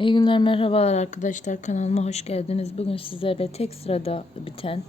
İyi günler merhabalar arkadaşlar kanalıma hoş geldiniz. Bugün sizlere tek sırada biten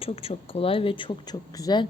çok çok kolay ve çok çok güzel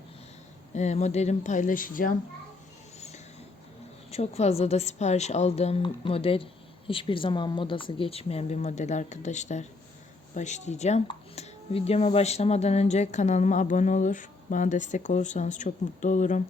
e, modelimi paylaşacağım. Çok fazla da sipariş aldığım model hiçbir zaman modası geçmeyen bir model arkadaşlar. Başlayacağım. Videoma başlamadan önce kanalıma abone olur. Bana destek olursanız çok mutlu olurum.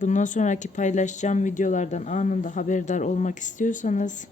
Bundan sonraki paylaşacağım videolardan anında haberdar olmak istiyorsanız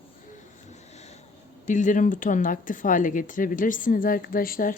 bildirim butonunu aktif hale getirebilirsiniz arkadaşlar.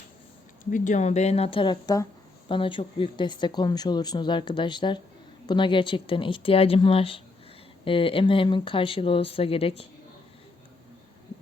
Videomu beğeni atarak da bana çok büyük destek olmuş olursunuz arkadaşlar. Buna gerçekten ihtiyacım var. Ee, emeğimin karşılığı olsa gerek.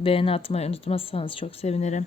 Beğeni atmayı unutmazsanız çok sevinirim.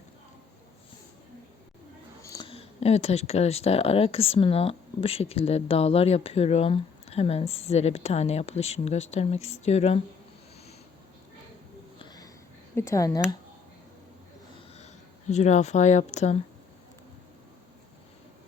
Evet arkadaşlar ara kısmına bu şekilde dağlar yapıyorum. Hemen sizlere bir tane yapılışını göstermek istiyorum. Bir tane zürafa yaptım.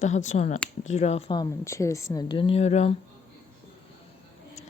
Daha sonra zürafamın içerisine dönüyorum.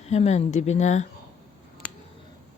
Hemen dibine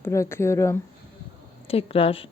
bırakıyorum. Tekrar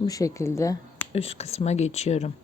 bu şekilde üst kısma geçiyorum.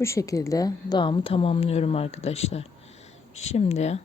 Bu şekilde dağımı tamamlıyorum arkadaşlar. Şimdi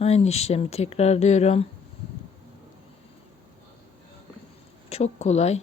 aynı işlemi tekrarlıyorum. Çok kolay.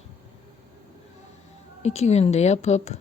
İki günde yapıp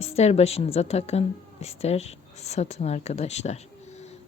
ister başınıza takın, ister satın arkadaşlar.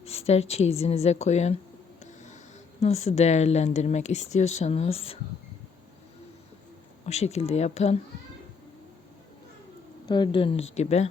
İster çeyizinize koyun. Nasıl değerlendirmek istiyorsanız o şekilde yapın. Gördüğünüz gibi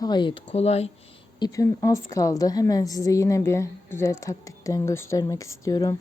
gayet kolay. İpim az kaldı. Hemen size yine bir güzel taktikten göstermek istiyorum.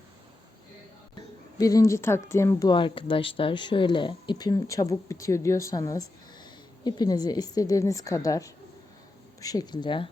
Birinci taktiğim bu arkadaşlar. Şöyle ipim çabuk bitiyor diyorsanız ipinizi istediğiniz kadar bu şekilde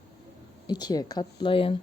ikiye katlayın.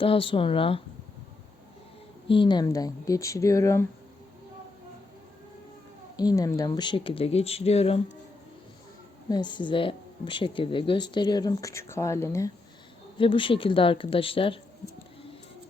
Daha sonra iğnemden geçiriyorum. İğnemden bu şekilde geçiriyorum. Ve size bu şekilde gösteriyorum küçük halini. Ve bu şekilde arkadaşlar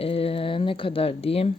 ee, ne kadar diyeyim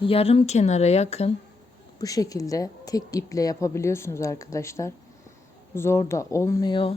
yarım kenara yakın bu şekilde tek iple yapabiliyorsunuz arkadaşlar. Zor da olmuyor.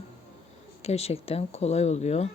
Gerçekten kolay oluyor.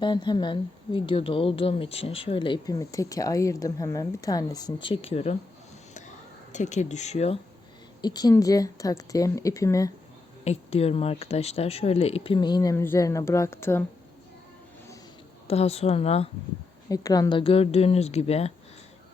Ben hemen videoda olduğum için şöyle ipimi teke ayırdım hemen bir tanesini çekiyorum. Teke düşüyor. İkinci taktiğim ipimi ekliyorum arkadaşlar. Şöyle ipimi iğnemin üzerine bıraktım. Daha sonra ekranda gördüğünüz gibi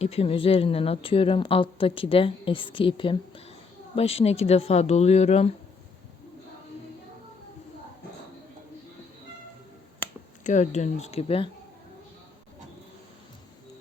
ipim üzerinden atıyorum. Alttaki de eski ipim. Başına iki defa doluyorum. Gördüğünüz gibi.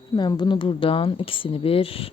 Hemen bunu buradan ikisini bir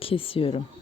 kesiyorum.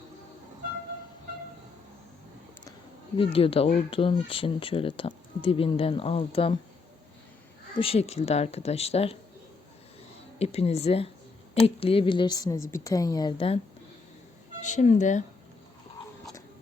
Videoda olduğum için şöyle tam dibinden aldım. Bu şekilde arkadaşlar ipinizi ekleyebilirsiniz biten yerden. Şimdi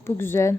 bu güzel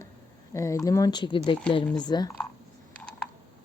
e, limon çekirdeklerimizi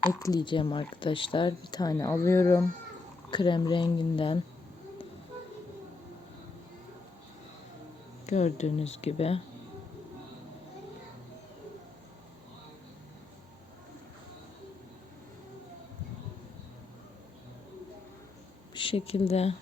ekleyeceğim arkadaşlar. Bir tane alıyorum. Krem renginden. Gördüğünüz gibi. Şekilde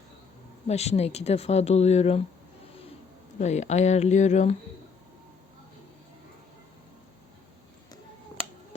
başına iki defa doluyorum. Burayı ayarlıyorum.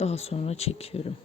Daha sonra çekiyorum.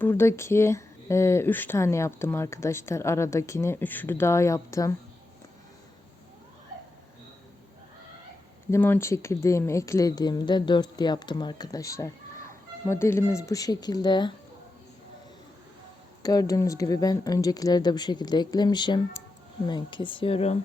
Buradaki 3 e, üç tane yaptım arkadaşlar. Aradakini üçlü daha yaptım. Limon çekirdeğimi eklediğimde dörtlü yaptım arkadaşlar. Modelimiz bu şekilde. Gördüğünüz gibi ben öncekileri de bu şekilde eklemişim. Hemen kesiyorum.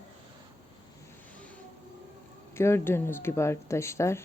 Gördüğünüz gibi arkadaşlar.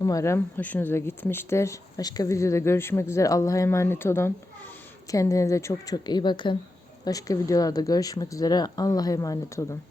Umarım hoşunuza gitmiştir. Başka videoda görüşmek üzere. Allah'a emanet olun. Kendinize çok çok iyi bakın. Başka videolarda görüşmek üzere. Allah'a emanet olun.